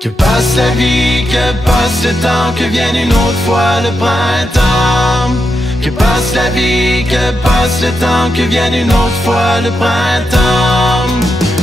Que passe la vie, que passe le temps, que vienne une autre fois le printemps. Que passe la vie, que passe le temps, que vienne une autre fois le printemps.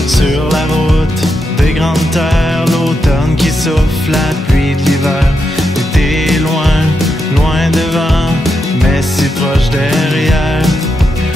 Sur la route des grandes terres, l'automne qui souffle, la pluie de l'hiver. T'es loin, loin devant, mais si proche derrière.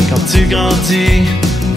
Quand tu grandis,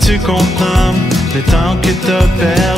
tu comprends le temps que t'as perdu.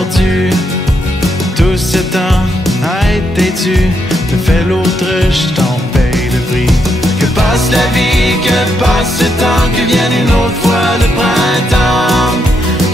Tu te fais l'autruche, t'en paye le prix. Que passe la vie, que passe le temps, que vienne une autre fois le printemps.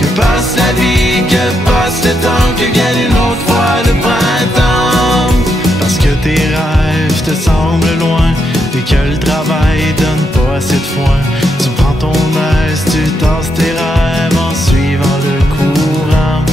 Que passe la vie, que passe le temps, que vienne une autre fois le printemps. Parce que tes rêves te semblent loin et que le travail donne pas assez de foin. Tu prends ton aise, tu tasses tes rêves en suivant le courant.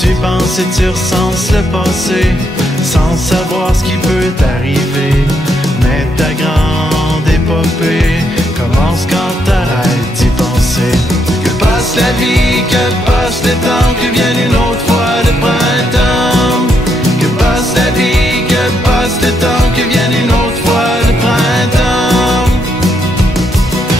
Tu penses et tu recenses le passé sans savoir ce qui peut t'arriver.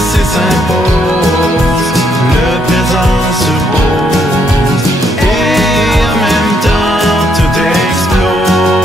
Passé s'impose, le présent se pose et en même temps tout explose.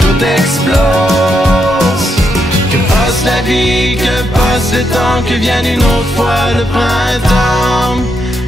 tout explose. Que passe la vie, que passe le temps, que vienne une autre fois le printemps.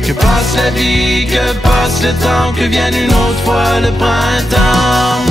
Que passe la vie, que passe le temps, que vienne une autre fois le printemps.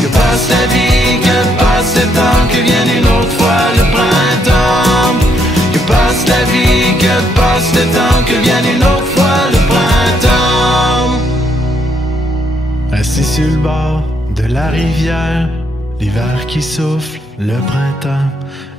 Que passe la vie, sur le bord de la rivière, l'hiver qui souffle, le printemps,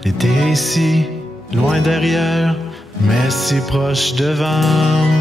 l'été ici, loin derrière, mais si proche devant.